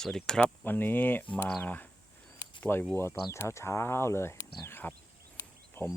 สวัสดีครับวันนี้มาปล่อยวัวตอนเช้าๆเลยนะครับ ผม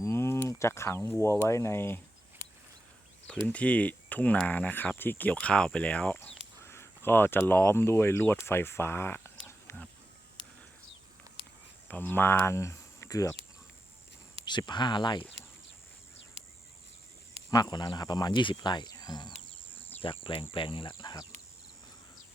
จะขังวัวไว้ในพื้นที่ทุ่งนานะครับที่เกี่ยวข้าวไปแล้ว ก็จะล้อมด้วยลวดไฟฟ้า ประมาณเกือบ 15 ไร่มากกว่านั้นนะครับ ประมาณ 20 ไร่จากแปลงแปลงนี้แหละนะครับ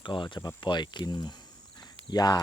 ก็จะมาปล่อยกิน หญ้า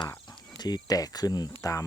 ที่แตกขึ้นตาม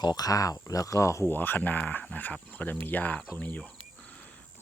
กอข้าวแล้วก็หัวคะนานะครับ ก็จะมีหญ้าพวกนี้อยู่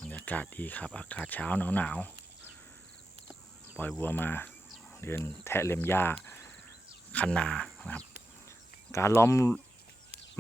บรรยากาศดีครับ อากาศเช้าหนาวหนาวๆปล่อยวัวมาเดินแทะเล็มหญ้าคะนานะครับ การล้อม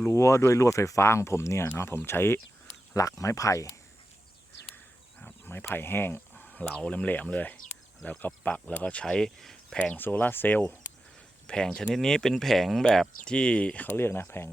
รั้วด้วยลวดไฟฟ้าของผมเนี่ยเนาะผมใช้หลักไม้ไผ่ไม้ไผ่แห้งเหลาแหลมๆเลย แล้วก็ปักแล้วก็ใช้ แผงโซลาเซลล์แผงชนิดนี้เป็นแผงแบบที่เขาเรียกนะแผง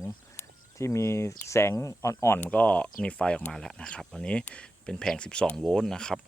ที่มีแสงอ่อนๆก็มีไฟออกมาแล้วนะครับวันนี้เป็นแผง 12 โวลต์นะครับ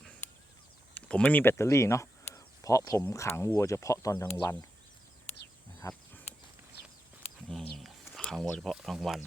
ผมไม่มีแบตเตอรี่เนาะเพราะผมขังวัวเฉพาะตอนกลางวันนะครับนี่ขังวัวเฉพาะกลางวัน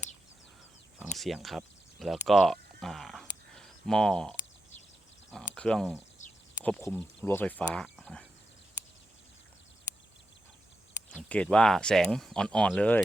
ฟังเสียงครับ แล้วก็อ่าหม้ออเครื่องควบคุมรั้วไฟฟ้านะ สังเกตว่าแสงอ่อนๆเลย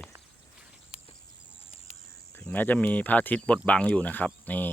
ถึงแม้จะมีพระอาทิตย์บดบังอยู่นะครับ นี่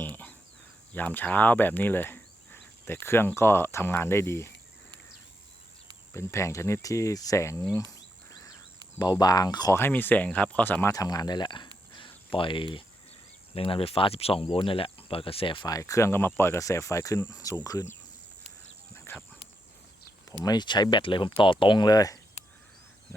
ยามเช้าแบบนี้เลย แต่เครื่องก็ทำงานได้ดี เป็นแผงชนิดที่แสงเบาบาง ขอให้มีแสงครับ ก็สามารถทำงานได้แล้วปล่อยแรงดันไฟฟ้า 12 โวลต์นี่แหละ ปล่อยกระแสไฟ เครื่องก็มาปล่อยกระแสไฟขึ้นสูงขึ้นนะครับ ผมไม่ใช้แบตเลย ผมต่อตรงเลย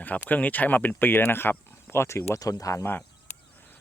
นะครับ เครื่องนี้ใช้มาเป็นปีแล้วนะครับ ก็ถือว่าทนทานมาก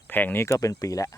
แผงนี้ก็เป็นปีแล้ว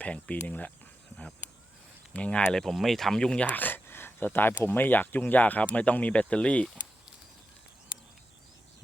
แผงปีหนึ่งแล้วนะครับ ง่ายๆเลยผมไม่ทำยุ่งยาก สไตล์ผมไม่อยากยุ่งยากครับ ไม่ต้องมีแบตเตอรี่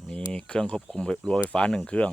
มีเครื่องควบคุมรั้วไฟฟ้าหนึ่งเครื่อง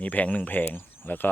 มีแผงหนึ่งแผงแล้วก็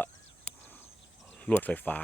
ลวดไฟฟ้า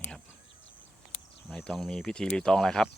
นี่ครับ ไม่ต้องมีพิธีรีตองอะไรครับ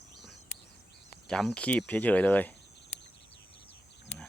จำคีบเฉยๆเลยนะ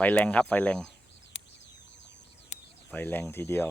ไฟแรงครับ ไฟแรง ไฟแรงทีเดียว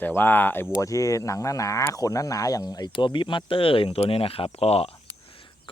แต่ว่าไอ้วัวที่หนังหนาๆขนหนาๆอย่างไอ้ตัวบิ๊บมาสเตอร์อย่างตัวนี้นะครับ ก็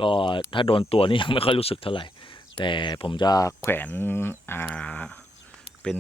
ก็ถ้าโดนตัวนี่ยังไม่ค่อยรู้สึกเท่าไหร่ แต่ผมจะแขวนอ่าเป็น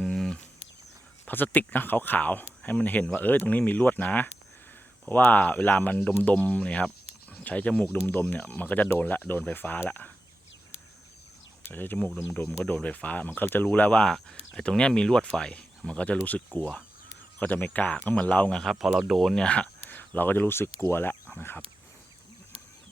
พลาสติกนะขาวๆให้มันเห็นว่าเอ้ยตรงนี้มีลวดนะ เพราะว่าเวลามันดมๆนี่ครับใช้จมูกดมๆเนี่ยมันก็จะโดนละโดนไฟฟ้าละ ใช้จมูกดมๆก็โดนไฟฟ้า มันก็จะรู้แล้วว่าไอ้ตรงเนี้ยมีลวดไฟมันก็จะรู้สึกกลัว ก็จะไม่กล้าก็เหมือนเราไงครับ พอเราโดนเนี่ย เราก็จะรู้สึกกลัวแล้วนะครับ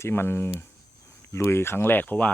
ที่มันลุยครั้งแรกเพราะว่า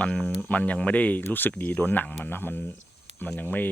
มันมันยังไม่ได้รู้สึกดีโดนหนังมันนะมันมันยังไม่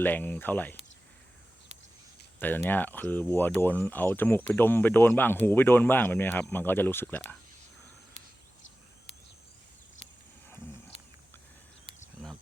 แรงเท่าไหร่ แต่ตอนเนี้ยคือวัวโดนเอาจมูกไปดมไปโดนบ้างหูไปโดนบ้างแบบนี้ครับ มันก็จะรู้สึกแหละอืมนะครับ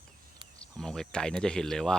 มองไกลๆน่าจะเห็นเลยว่า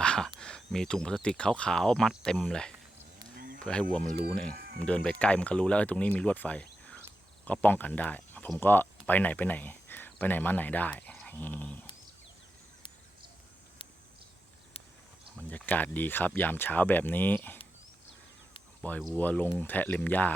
มีถุงพลาสติกขาวๆมัดเต็มเลย เพื่อให้วัวมันรู้นั่นเองมันเดินไปใกล้มันก็รู้แล้วไอ้ตรงนี้มีลวดไฟ ก็ป้องกันได้ ผมก็ไปไหนไปไหน ไปไหนมาไหนได้บรรยากาศดีครับ ยามเช้าแบบนี้ ปล่อยวัวลงแทะเล็มหญ้า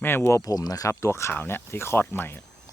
แม่วัวผมนะครับ ตัวขาวเนี่ยที่คลอดใหม่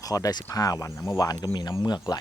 คลอดได้ 15 วันนะเมื่อวานก็มีน้ำเมือกไหล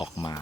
ออกมา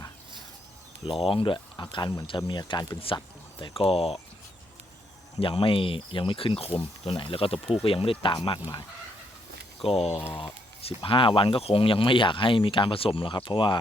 ร้องด้วย อาการเหมือนจะมีอาการเป็นสัตว์ แต่ก็ยังไม่ยังไม่ขึ้นคมตัวไหน แล้วก็ตัวผู้ก็ยังไม่ได้ตามมากมาย ก็ 15 วันก็คงยังไม่อยากให้มีการผสมแล้วครับ เพราะว่า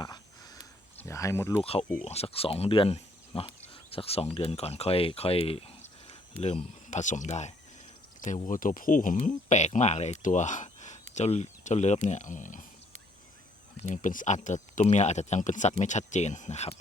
อยากให้มดลูกเข้าอู่สักสองเดือนเนาะสักสองเดือนก่อนค่อยค่อยเริ่มผสมได้ แต่วัวตัวผู้ผมแปลกมากเลยตัวเจ้าเจ้าเลิฟเนี่ย ยังเป็นอาจจะตัวเมียอาจจะยังเป็นสัตว์ไม่ชัดเจนนะครับ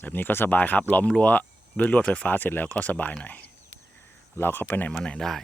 แบบนี้ก็สบายครับล้อมรั้วด้วยลวดไฟฟ้าเสร็จแล้วก็สบายหน่อย เราเข้าไปไหนมาไหนได้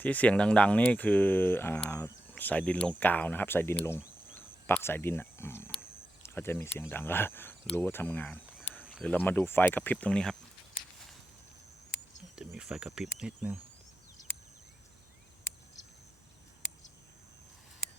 ที่เสียงดัง ๆ นี่คืออสายดินลงกาวนะครับ สายดินลงปลักสายดินอะก็จะมีเสียงดังก็รู้ว่าทำงานเดี๋ยวเรามาดูไฟกระพริบตรงนี้ครับ จะมีไฟกระพริบนิดนึง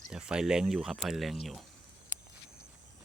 แต่ไฟแรงอยู่ครับ ไฟแรงอยู่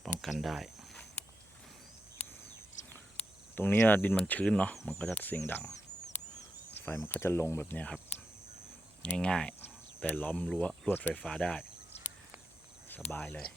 ป้องกันได้ ตรงนี้ดินมันชื้นเนาะ มันก็จะเสียงดัง ไฟมันก็จะลงแบบนี้ครับ ง่ายๆ แต่ล้อมรั้วลวดไฟฟ้าได้ สบายเลย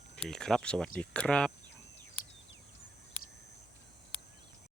โอเคครับ สวัสดีครับ